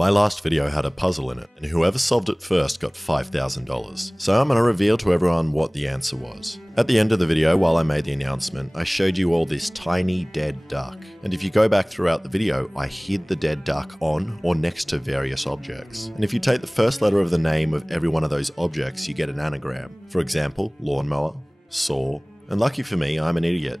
My last video had a puzzle in it, and whoever solved it first got $5,000. So I'm going to reveal to everyone what the answer was. At the end of the video, while I made the announcement, I showed you all this tiny dead duck. And if you go back throughout the video, I hid the dead duck on or next to various objects. And if you take the first letter of the name of every one of those objects, you get an anagram. For example, lawnmower, saw, and lucky for me, I'm an idiot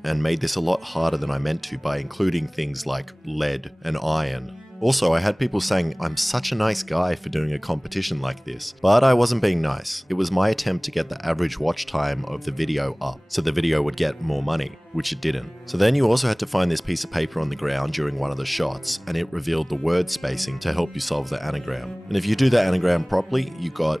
and made this a lot harder than I meant to by including things like lead and iron. Also, I had people saying I'm such a nice guy for doing a competition like this, but I wasn't being nice. It was my attempt to get the average watch time of the video up, so the video would get more money, which it didn't. So then you also had to find this piece of paper on the ground during one of the shots, and it revealed the word spacing to help you solve the anagram. And if you do the anagram properly, you got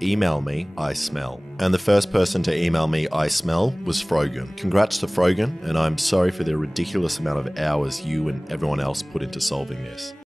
email me, I smell. And the first person to email me, I smell, was Frogan. Congrats to Frogan, and I'm sorry for the ridiculous amount of hours you and everyone else put into solving this.